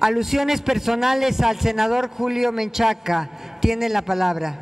Alusiones personales al senador Julio Menchaca. Tiene la palabra.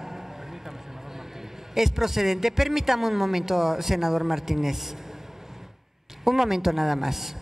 Es procedente. Permítame un momento, senador Martínez. Un momento nada más.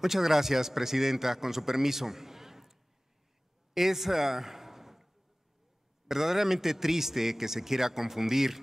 Muchas gracias, Presidenta. Con su permiso. Es uh, verdaderamente triste que se quiera confundir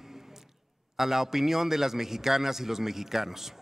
a la opinión de las mexicanas y los mexicanos.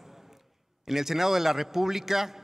En el Senado de la República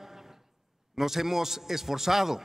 nos hemos esforzado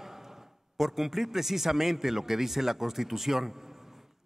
por cumplir precisamente lo que dice la Constitución.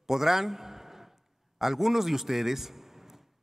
Podrán algunos de ustedes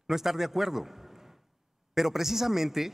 no estar de acuerdo, pero precisamente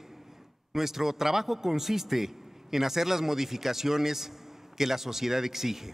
nuestro trabajo consiste en hacer las modificaciones que la sociedad exige.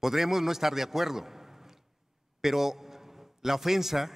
Podremos no estar de acuerdo, pero la ofensa,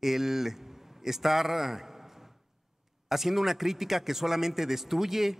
el estar haciendo una crítica que solamente destruye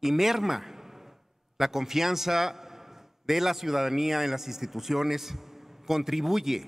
y merma la confianza de la ciudadanía en las instituciones, contribuye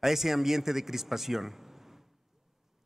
a ese ambiente de crispación.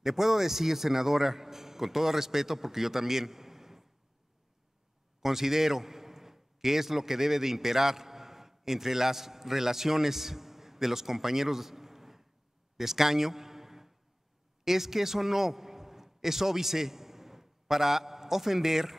Le puedo decir, senadora, con todo respeto, porque yo también considero que es lo que debe de imperar entre las relaciones de los compañeros de escaño, es que eso no es óbice para ofender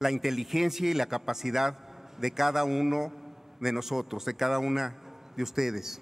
la inteligencia y la capacidad de cada uno de nosotros, de cada una de ustedes.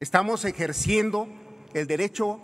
Estamos ejerciendo el derecho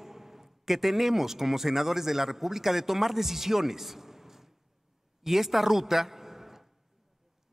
que tenemos como senadores de la República de tomar decisiones. Y esta ruta,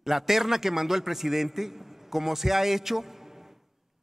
la terna que mandó el presidente, como se ha hecho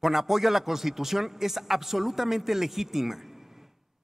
con apoyo a la Constitución, es absolutamente legítima.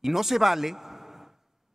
Y no se vale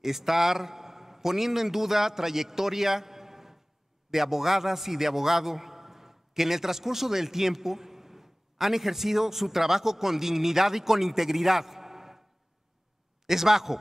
estar poniendo en duda trayectoria de abogadas y de abogado que en el transcurso del tiempo han ejercido su trabajo con dignidad y con integridad es bajo,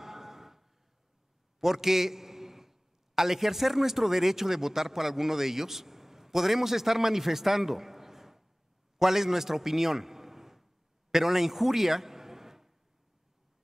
porque al ejercer nuestro derecho de votar por alguno de ellos, podremos estar manifestando cuál es nuestra opinión, pero la injuria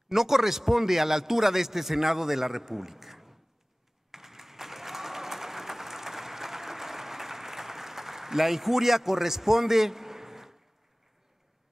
no corresponde a la altura de este Senado de la República. La injuria corresponde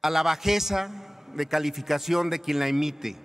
a la bajeza de calificación de quien la emite.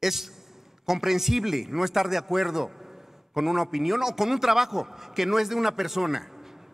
Es comprensible no estar de acuerdo con una opinión o con un trabajo que no es de una persona,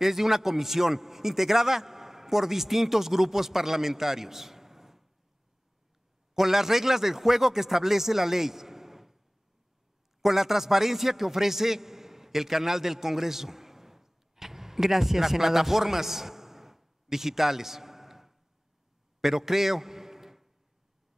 es de una comisión integrada por distintos grupos parlamentarios, con las reglas del juego que establece la ley, con la transparencia que ofrece el canal del Congreso. Gracias, las plataformas digitales. Pero creo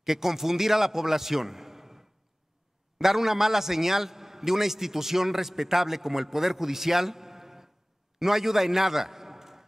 que confundir a la población dar una mala señal de una institución respetable como el Poder Judicial no ayuda en nada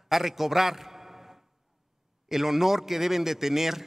a recobrar el honor que deben de tener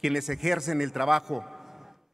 quienes ejercen el trabajo,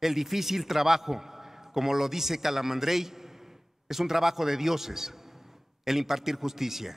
el difícil trabajo, como lo dice Calamandrei, es un trabajo de dioses, el impartir justicia,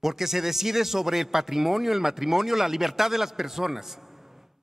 porque se decide sobre el patrimonio, el matrimonio, la libertad de las personas,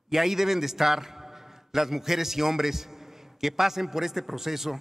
y ahí deben de estar las mujeres y hombres que pasen por este proceso,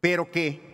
pero que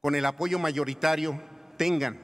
con el apoyo mayoritario tengan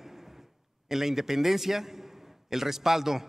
en la independencia el respaldo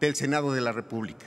del Senado de la República.